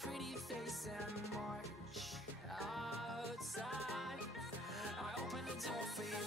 pretty face and march outside. I opened the door for you.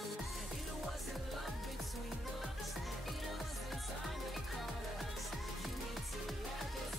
It wasn't love between us. It wasn't time that caught us. You need to let it.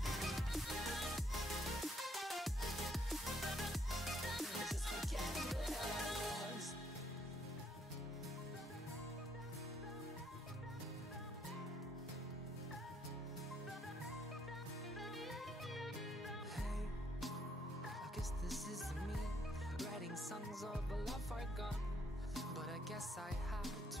Guess I had to.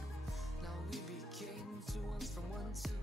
Now we became two ones from one two.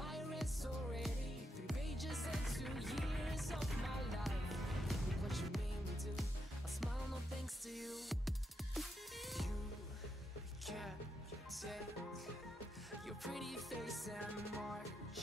I erased already three pages and two years of my life. Look what you made me do. I smile, no thanks to you. You can't take your pretty face and march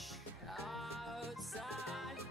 outside.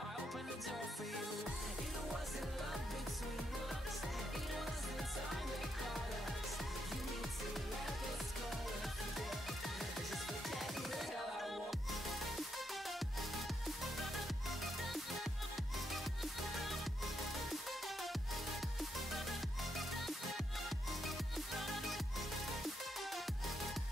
I opened the door for you. It wasn't love between us. It wasn't time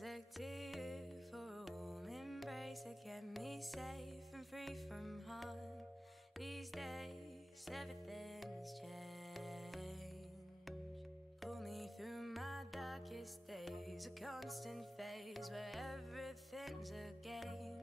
Look to you for a warm embrace that kept me safe and free from harm. These days, everything's changed. Pull me through my darkest days, a constant phase where everything's a game.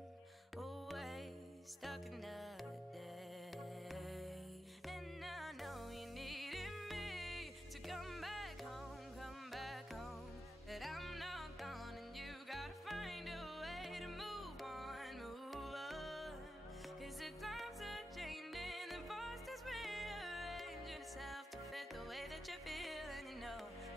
Always stuck in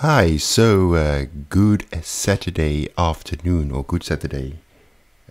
Hi, so uh, good Saturday afternoon or good Saturday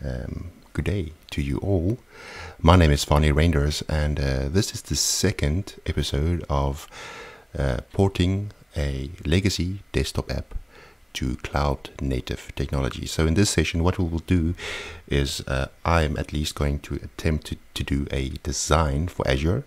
um, good day to you all. My name is Fanie Reynders, and uh, this is the second episode of uh, porting a legacy desktop app to cloud native technology. So, in this session, what we will do is uh, I'm at least going to attempt to, to do a design for Azure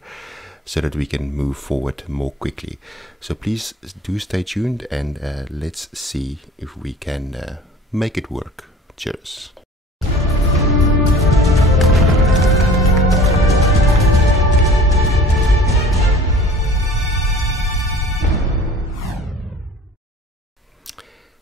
so that we can move forward more quickly. So please do stay tuned and uh, let's see if we can uh, make it work. Cheers.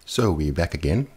So we're back again.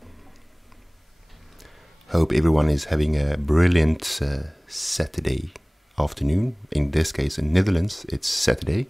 Hope everyone is having a brilliant uh, Saturday afternoon. In this case, in Netherlands, it's Saturday.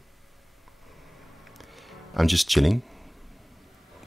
I'm just chilling,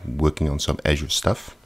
working on some Azure stuff.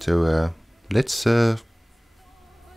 So uh, let's uh,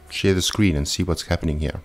share the screen and see what's happening here.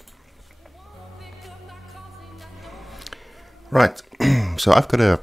Right, so I've got a,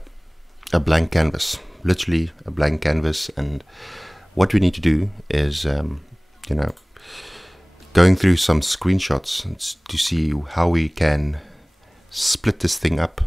a blank canvas, literally a blank canvas, and what we need to do is, um, you know, going through some screenshots to see how we can split this thing up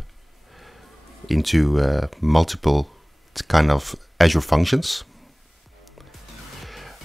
into uh, multiple kind of Azure functions.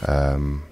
Um,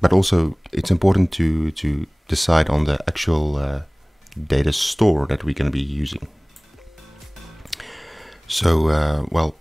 but also, it's important to to decide on the actual uh, data store that we're going to be using. So, uh, well,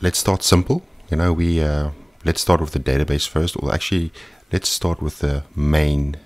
let's start simple. You know, we uh, let's start with the database first. Or actually, let's start with the main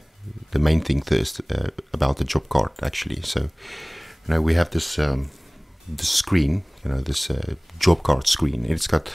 the main thing first uh, about the job card actually. So you know we have this um, the screen you know this uh, job card screen. It's got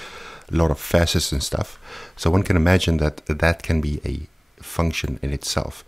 a lot of facets and stuff. So one can imagine that that can be a function in itself.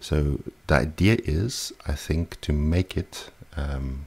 So the idea is i think to make it um,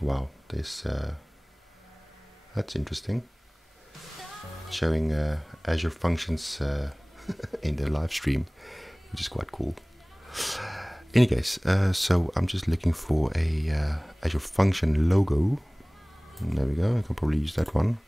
wow this uh, that's interesting. Showing uh, Azure Functions uh, in the live stream, which is quite cool. Any case, uh, so I'm just looking for a uh, Azure Function logo. There we go. I can probably use that one.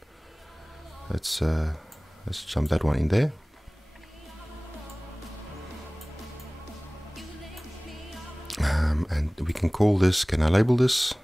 Let's let's jump that one in there. Um, and we can call this. Can I label this?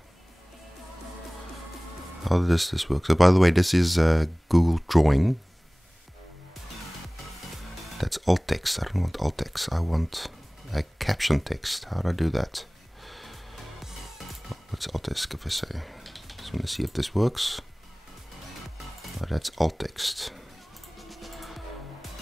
How does this work? So by the way, this is uh, Google Drawing. That's alt text. I don't want alt text. I want a caption text. How do I do that? What's alt text if I say? Just want to see if this works. Oh, that's alt text.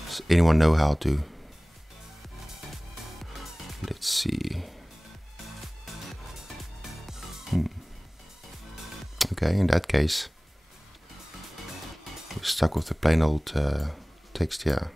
Does anyone know how to? Let's see. Hmm. Okay, in that case, we're stuck with the plain old uh, text here.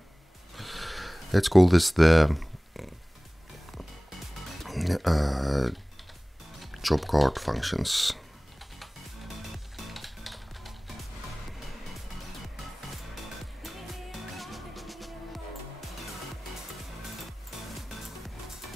Let's call this the uh, job card functions.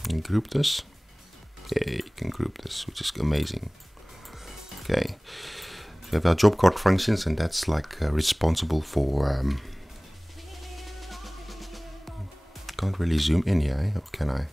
And group this. Yeah, you can group this, which is amazing. Okay, we have our job card functions, and that's like uh, responsible for. Um, can't really zoom in here, eh? or can I?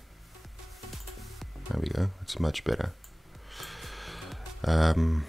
There we go. It's much better. Um,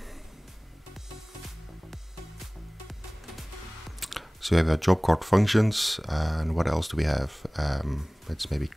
so we have our job card functions, uh, and what else do we have? Um, let's maybe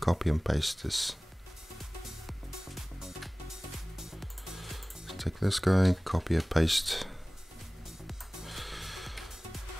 copy and paste this. Let's take this guy, copy and paste.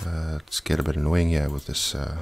Uh, it's get a bit annoying here with this uh,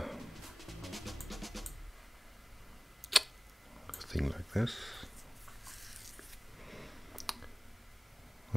thing like this.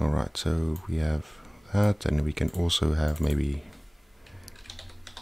Alright, so we have that, and we can also have maybe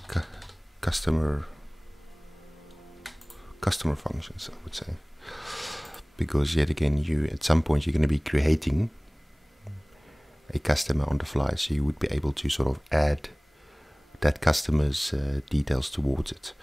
cu customer customer functions, I would say, because yet again, you at some point you're going to be creating a customer on the fly, so you would be able to sort of add that customer's uh, details towards it.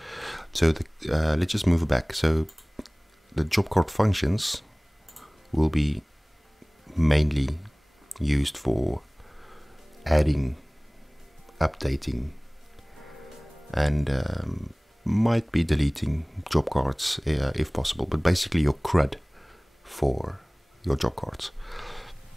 So the, uh, let's just move back. So the job card functions will be mainly used for adding, updating and um, might be deleting job cards uh, if possible, but basically your CRUD for your job cards.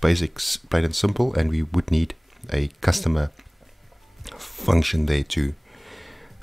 Basics, plain and simple, and we would need a customer function there to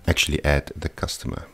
actually add the customer.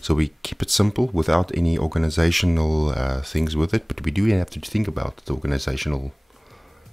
So we keep it simple without any organizational uh, things with it, but we do have to think about the organizational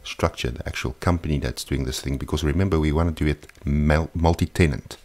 structure, the actual company that's doing this thing, because remember we want to do it multi-tenant.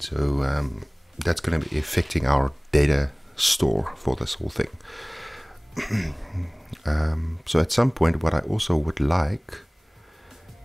So um, that's going to be affecting our data store for this whole thing. um, so at some point, what I also would like,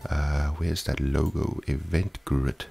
uh, where's that logo event grid?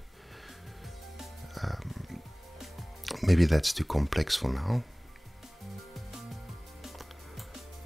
Maybe that's too complex for now.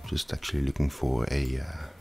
Just actually looking for a uh,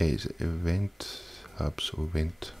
is event hubs or event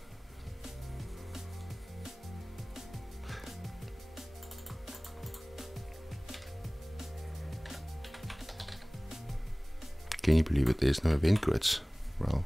Can you believe it? There's no event grids. Well,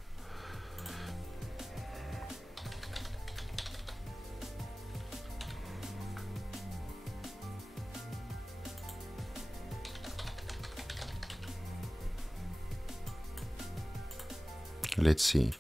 let's see.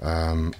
Um,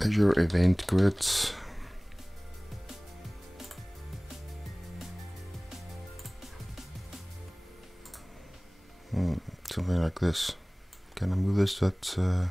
Azure Event Grids. Hmm, something like this. Can I move this that uh,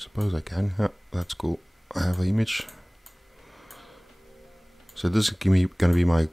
suppose I can. Yeah, that's cool. I have an image. So this is going to be my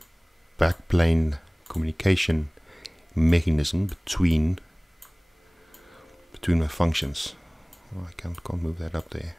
backplane communication mechanism between between my functions. Oh, I can't, can't move that up there.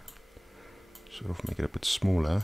Sort of make it a bit smaller.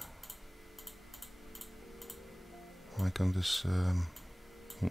Why can't this... Um, hmm.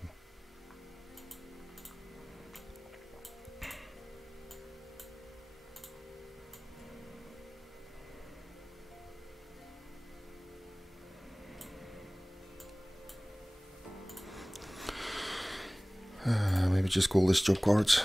Uh, maybe just call this job cards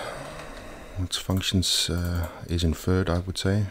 its functions uh, is inferred, I would say.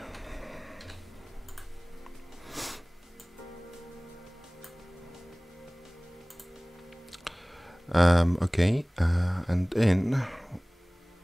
Um, okay, uh, and then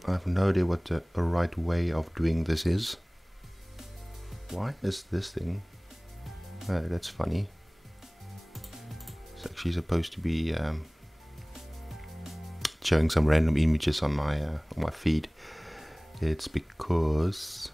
I have no idea what the right way of doing this is. Why is this thing? Uh, that's funny. It's actually supposed to be um, showing some random images on my uh, on my feed it's because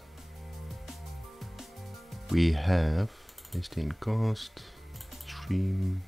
we have listing cost, stream,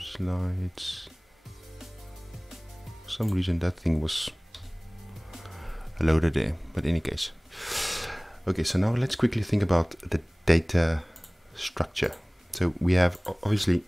slides. For some reason that thing was loaded there, but in any case. Okay, so now let's quickly think about the data structure. So we have obviously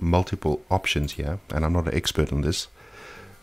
multiple options here, and I'm not an expert on this.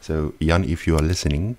So Jan, if you are listening,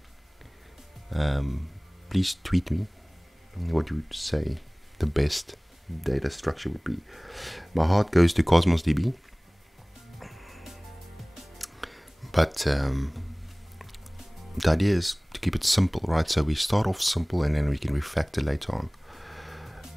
um, please tweet me what you would say the best data structure would be. My heart goes to Cosmos DB, but um, the idea is to keep it simple, right? So we start off simple and then we can refactor later on.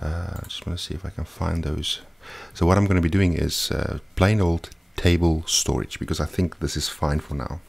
Uh, just want to see if I can find those. So what I'm going to be doing is uh, plain old table storage because I think this is fine for now.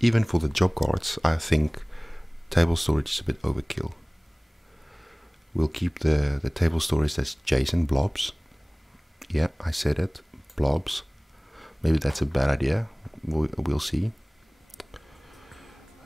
Even for the job cards, I think table storage is a bit overkill. We'll keep the, the table storage as JSON blobs. Yeah, I said it, blobs. Maybe that's a bad idea. We'll, we'll see.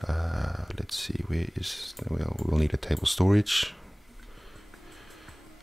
Uh, let's see, where is, we'll, we'll need a table storage.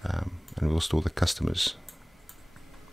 Um, and we'll store the customers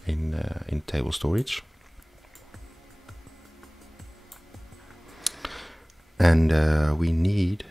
in, uh, in table storage. And uh, we need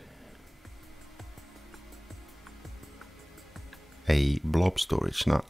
blob storage. Now,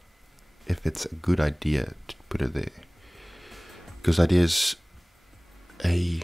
if it's a good idea to put it there, because that is a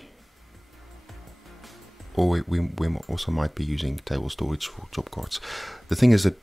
or we, we, we also might be using table storage for job cards. The thing is that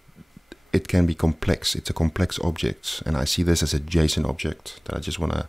it can be complex. It's a complex object, and I see this as a JSON object that I just want to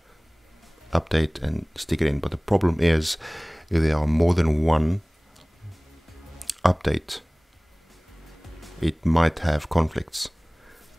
update and stick it in. But the problem is if there are more than one update, it might have conflicts.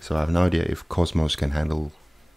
So I have no idea if Cosmos can handle,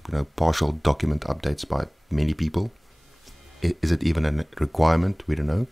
you know, partial document updates by many people. Is it even a requirement? We don't know.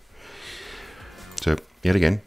So yet again,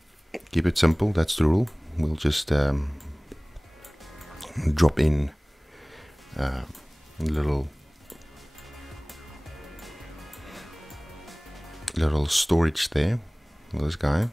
keep it simple. That's the rule. We'll just um, drop in uh, a little little storage there. This guy.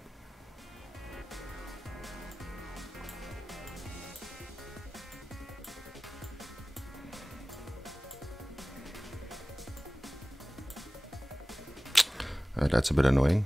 Uh, that's a bit annoying.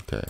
Okay.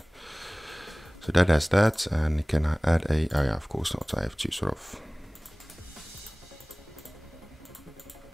So that has that, and can I add a? Oh yeah, of course not. I have to sort of.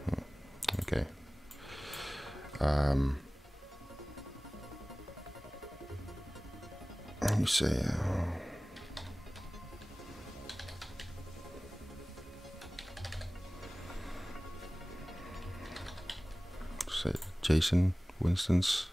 Hmm, Okay. Um. Let me say. Uh, JSON, instance,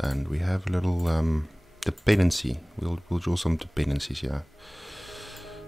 and we have a little um, dependency. We'll we'll draw some dependencies here.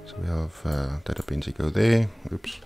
So we have uh, that dependency go there. Oops.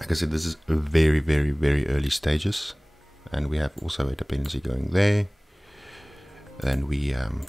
Like I said, this is very very very early stages, and we have also a dependency going there. Then we um,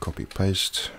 copy paste.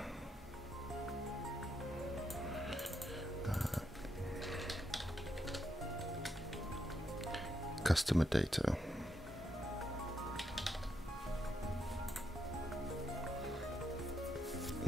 Customer data.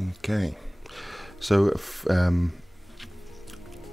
Okay, so um,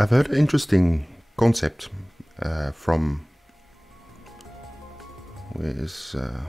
I've heard an interesting concept uh, from where is uh,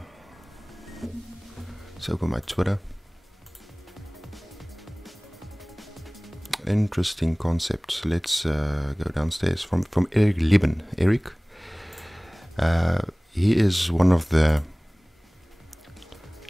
let's open my Twitter. Interesting concept. Let's uh, go downstairs from from Eric Lieben. Eric. Uh, he is one of the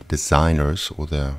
designers or the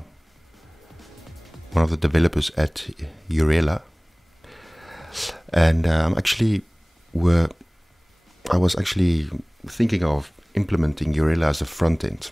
one of the developers at Aurelia, and um, actually were I was actually thinking of implementing Aurelia as a front end,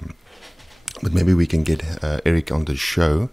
but maybe we can get uh, Eric on the show.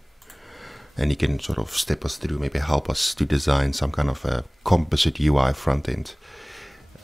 And he can sort of step us through, maybe help us to design some kind of a composite UI front end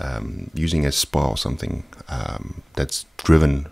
um, using a SPA or something um, that's driven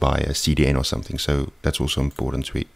by a CDN or something. So that's also important. We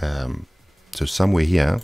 um, so somewhere here,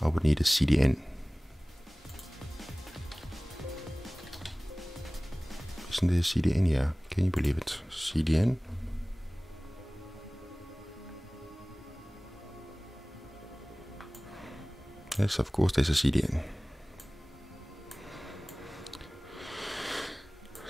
I would need a CDN. Isn't there a CDN here? Can you believe it? CDN. Yes, of course, there's a CDN.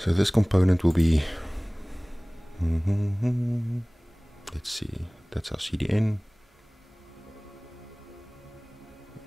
So this component will be, let's see, that's our CDN.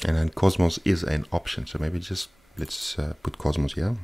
And then Cosmos is an option, so maybe just let's uh, put Cosmos here.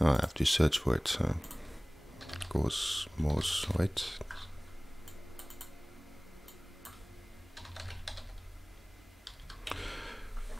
Oh, I have to search for it. Uh, Cosmos, right?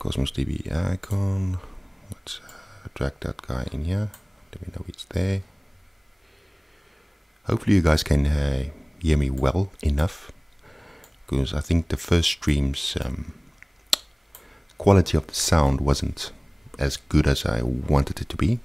Cosmos DB icon. Let's uh, drag that guy in here. Let me know it's there. Hopefully you guys can uh, hear me well enough. Because I think the first stream's um, quality of the sound wasn't as good as I wanted it to be.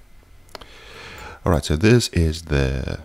Alright, so this is the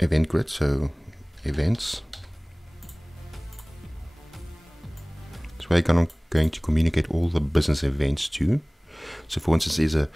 event grid. So events. We're gonna, going to communicate all the business events to. So, for instance, is a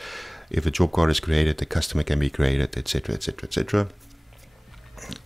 if a job card is created, the customer can be created, etc., etc., etc.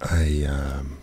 I um,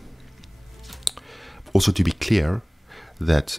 also to be clear that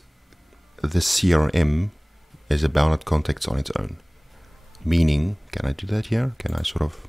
the CRM is a bounded context on its own. Meaning, can I do that here? Can I sort of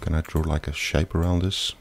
can I draw like a shape around this?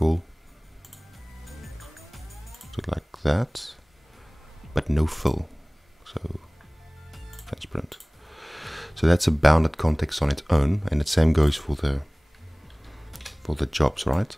Cool. So like that, but no fill. So transparent. So that's a bounded context on its own, and the same goes for the for the jobs, right?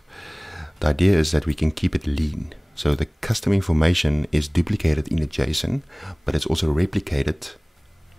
The idea is that we can keep it lean. So the custom information is duplicated in a JSON, but it's also replicated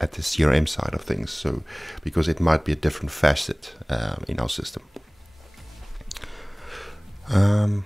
at the CRM side of things. So because it might be a different facet um, in our system. Um,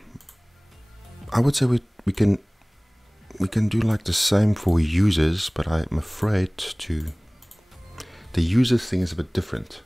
I would say we we can we can do like the same for users, but I'm afraid to the users thing is a bit different.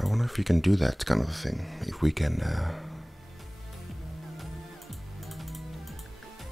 I wonder if you can do that kind of thing. If we can. Uh,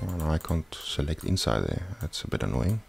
well, no, I can't select inside there. That's a bit annoying.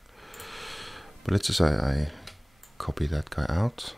But let's just say I copy that guy out.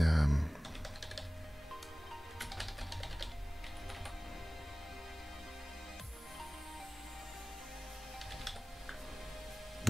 Um,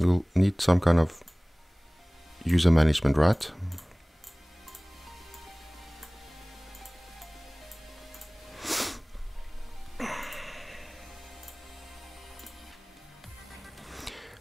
we'll need some kind of user management, right?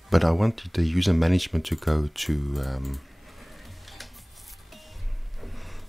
But I wanted the user management to go to um,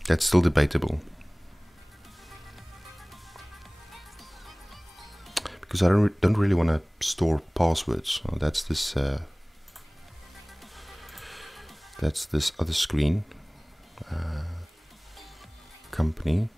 that's still debatable. Because I don't, re don't really want to store passwords. Oh, that's this. Uh, that's this other screen. Uh, company.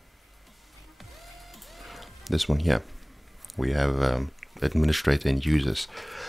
This one here. We have um, administrator and users.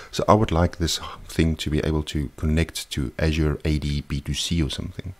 So I would like this thing to be able to connect to Azure AD B2C or something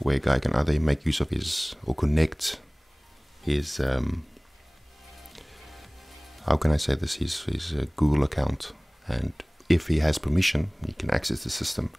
where a guy can either make use of his or connect his um, how can I say this? His his uh, Google account. And if he has permission he can access the system.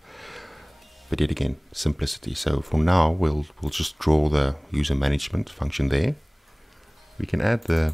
But yet again simplicity. So for now we'll we'll just draw the user management function there. We can add the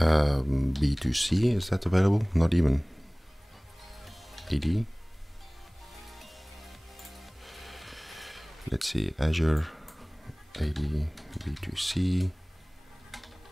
um, B2C is that available? Not even. AD let's see Azure AD B2C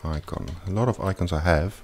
icon. A lot of icons I have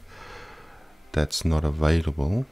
that's not available.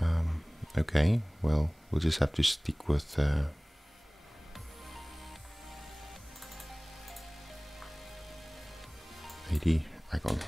Um, okay well we'll just have to stick with uh, AD icon.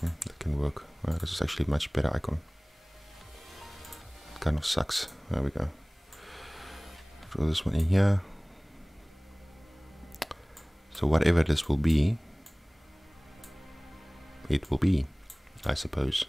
Mm, that can work. Uh, this is actually a much better icon kind of sucks. There we go. Throw this one in here. So whatever this will be, it will be, I suppose.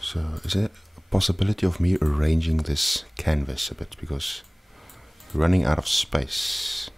So is there a possibility of me arranging this canvas a bit because running out of space.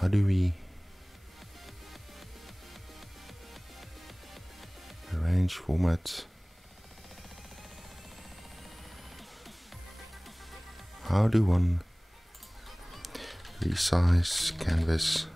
How do we arrange format. How do one resize canvas?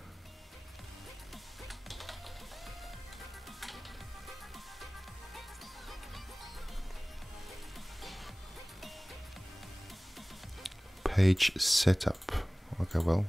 Page setup. Okay well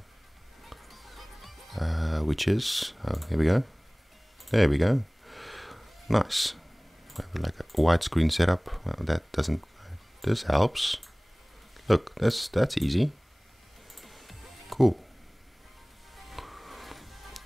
uh, which is oh here we go. There we go Nice. Like a widescreen setup. Well, that doesn't. This helps. Look, that's that's easy. Cool.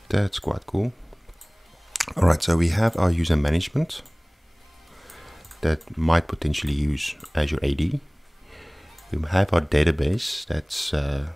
That's quite cool. All right, so we have our user management that might potentially use Azure AD. We have our database that's uh,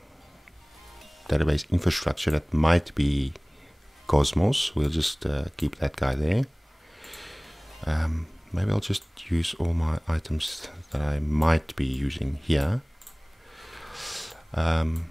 database infrastructure that might be Cosmos. We'll just uh, keep that guy there. Um, maybe I'll just use all my items that I might be using here. Um,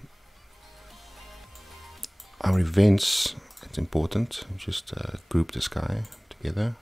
our events, it's important, just uh, group this guy together.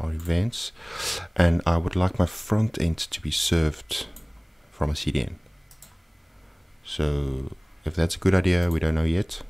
Our events, and I would like my front end to be served from a CDN. So if that's a good idea, we don't know yet.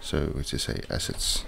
So let's just say assets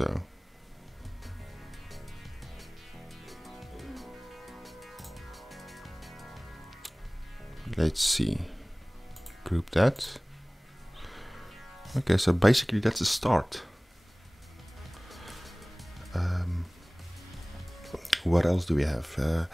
so. Let's see. Group that. Okay, so basically that's a start. Um, what else do we have? Uh,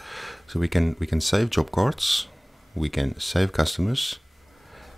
so we can we can save job cards, we can save customers,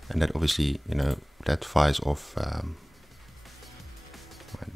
and that obviously you know that fires off. Um,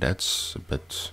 that's a bit.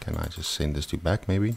Can I just send this to back maybe?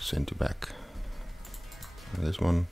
Send to back. This one.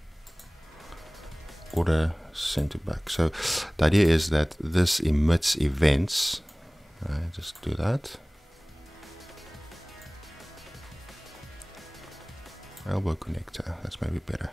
Order send to back. So the idea is that this emits events. I just do that. elbow connector that's maybe better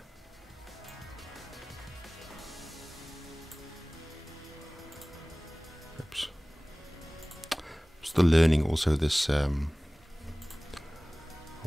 still learning also this um,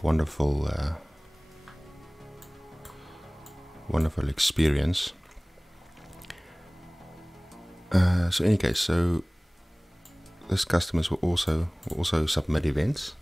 wonderful uh, wonderful experience uh, so in any case so this customers will also will also submit events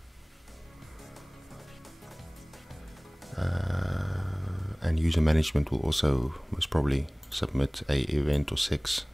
and user management will also most probably submit a event or six.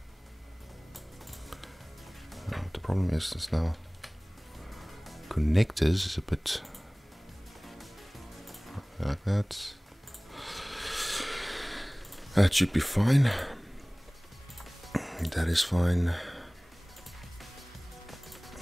Uh, the problem is is now connectors is a bit like that. That should be fine. That is fine.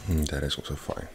Mm, that is also fine.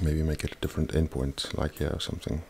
Maybe make it a different endpoint, like here or something.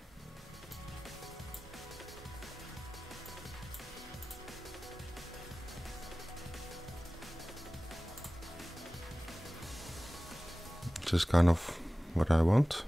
Just kind of what I want.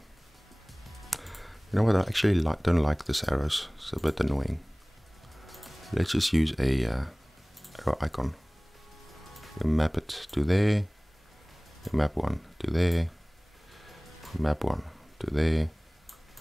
You know what, I actually like, don't like this arrows, it's a bit annoying. Let's just use a uh, arrow icon. You map it to there, you map one to there, map one to there,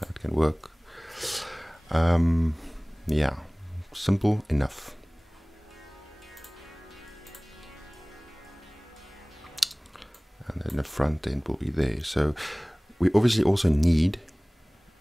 that can work. Um, yeah, simple enough. And the front end will be there. So we obviously also need,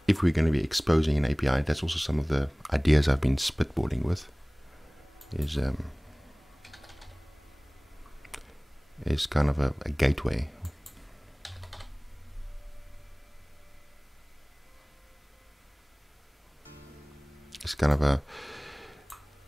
if we're going to be exposing an API, that's also some of the ideas I've been spitballing with, is um, is kind of a, a gateway. It's kind of a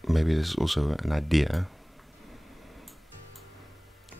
maybe this is also an idea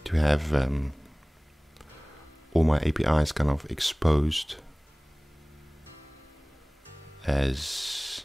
to have um, all my APIs kind of exposed as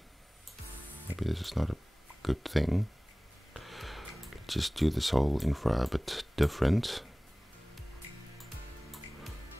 maybe this is not a good thing. Let's just do this whole infra a bit different,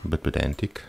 a bit pedantic.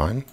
Fine.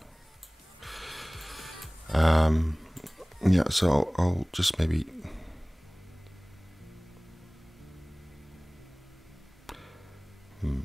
Um, yeah, so I'll, I'll just maybe hmm.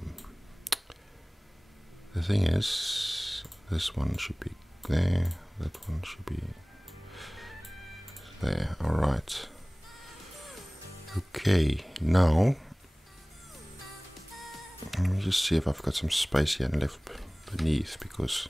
The thing is, this one should be there, that one should be there, alright. Okay, now let me just see if I've got some space here and left beneath because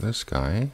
this guy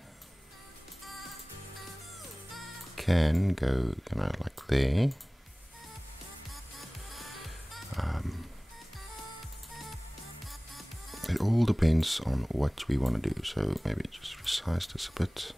can go, you know, like there. Um, it all depends on what we want to do. So maybe just resize this a bit.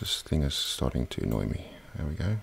This thing is starting to annoy me. There we go.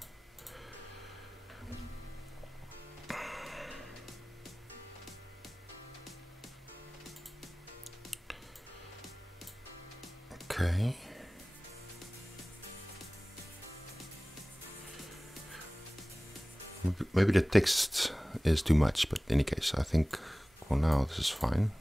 Maybe- the text is too much, but in any case, I think for now this is fine.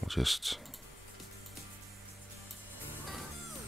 We'll just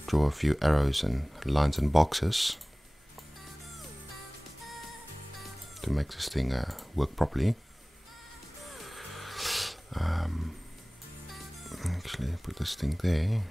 draw a few arrows and lines and boxes to make this thing uh, work properly. Um, actually, put this thing there.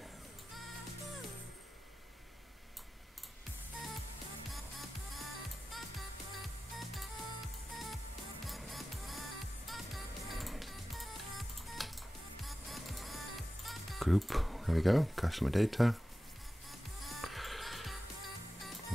Go, customer data.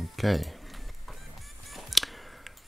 Okay.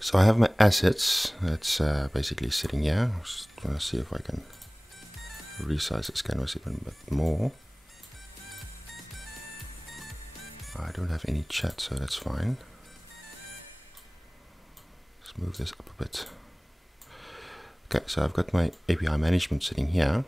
So I have my assets. That's uh, basically sitting here. Just to see if I can resize this canvas even a bit more. I don't have any chat, so that's fine. Let's move this up a bit. Okay, so I've got my API management sitting here.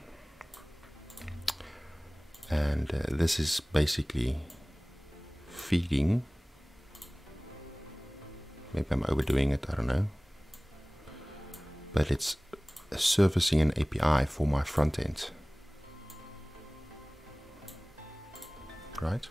And uh, this is basically feeding Maybe I'm overdoing it, I don't know. But it's servicing an API for my front end. Right?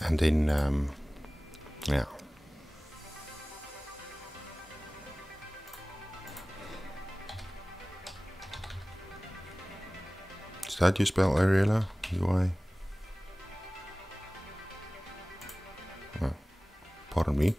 And then, um, yeah. That you spell Aurelia? UI? Oh, pardon me.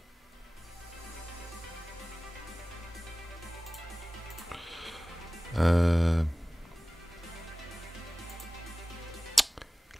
Uh,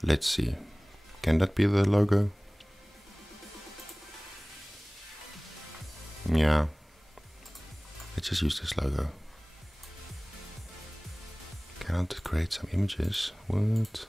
let's see. Can that be the logo? Yeah. Let's just use this logo. Cannot create some images. What?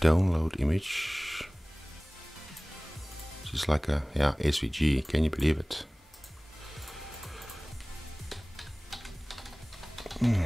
Download image. Just like a yeah SVG. Can you believe it? Hmm.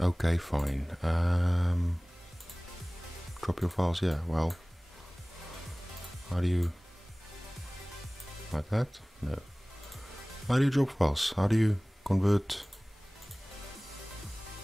Okay, fine. Um, drop your files, yeah, well, how do you, like that? No. How do you drop files? How do you convert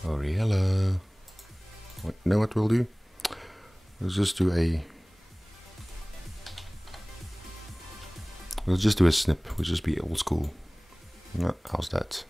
Aurelia? Wait, know what we'll do? Let's just do a, we'll just do a snip, we'll just be old school. How's that?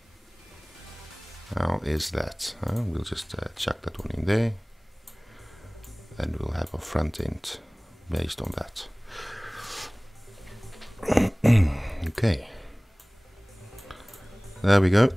How is that? Uh, we'll just uh, chuck that one in there and we'll have a front end based on that. okay. There we go.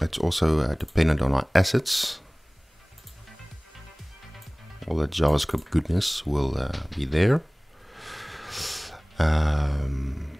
It's also uh, dependent on our assets. All the JavaScript goodness will uh, be there. Um,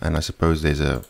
and I suppose there's a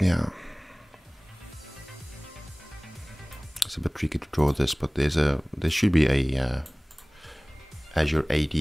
yeah it's a bit tricky to draw this but there's a there should be a uh, Azure AD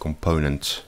component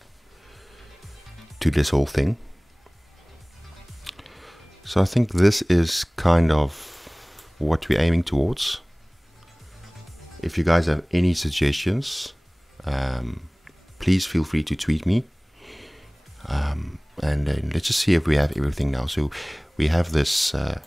to this whole thing. So I think this is kind of what we're aiming towards. If you guys have any suggestions um, please feel free to tweet me. Um, and let's just see if we have everything now. So we have this uh,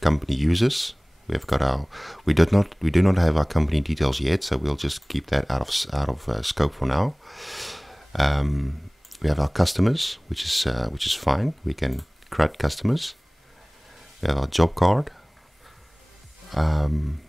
company users we've got our we did not we do not have our company details yet so we'll just keep that out of out of uh, scope for now. Um, we have our customers which is uh, which is fine. We can create customers. We have our job card. Um,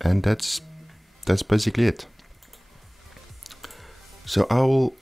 and that's that's basically it. So I will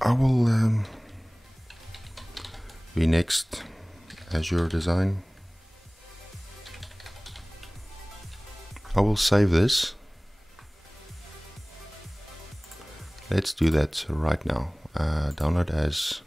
I will um, vNext Azure Design. I will save this. Let's do that right now. Uh, download as.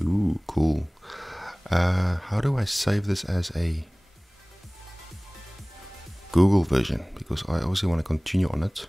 Ooh, cool. Uh, how do I save this as a Google version? Because I also want to continue on it.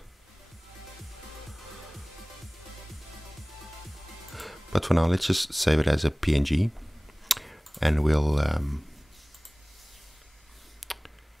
But for now, let's just save it as a PNG, and we'll um,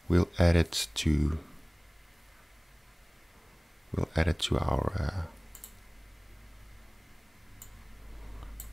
we'll add it to we'll add it to our uh,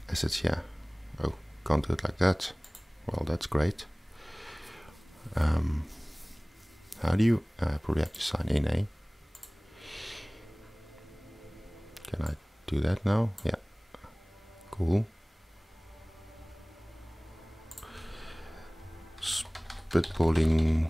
assets here. Oh, can't do it like that. Well, that's great. Um, how do you uh, probably have to sign in, eh? Can I do that now? Yeah. Cool. Spitballing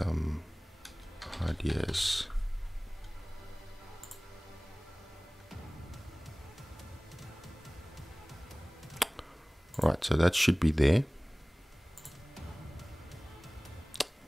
some. Right, so that should be there.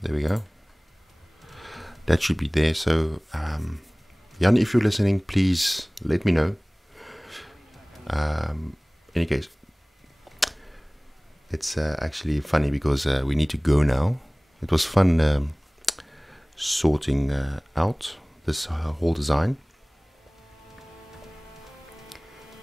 There we go. That should be there. So, um, Jan, if you're listening, please let me know. Um, any case, it's uh, actually funny because uh, we need to go now. It was fun um, sorting uh, out this uh, whole design.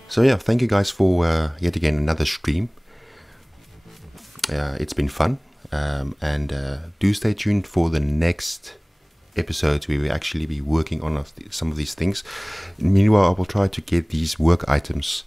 So yeah, thank you guys for uh, yet again another stream. Uh, it's been fun, um, and uh, do stay tuned for the next episodes we will actually be working on some of these things. Meanwhile, I will try to get these work items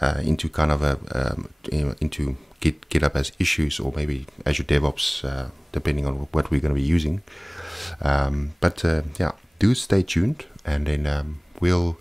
into kind of a um, into Git GitHub as issues or maybe Azure DevOps, uh, depending on what we're going to be using. Um, but uh, yeah, do stay tuned, and then um, we'll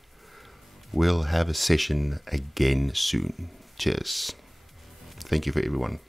we'll have a session again soon. Cheers. Thank you for everyone.